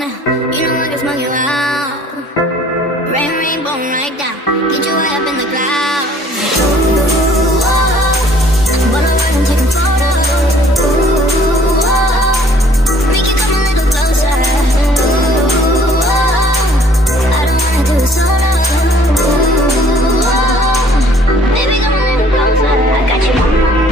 down. You know I can smoke you out. Rain, rainbow right down. Get your way up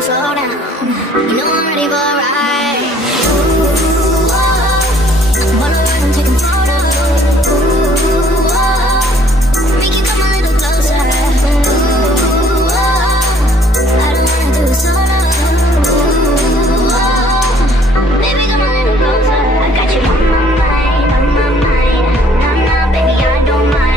slow down. You know I'm ready for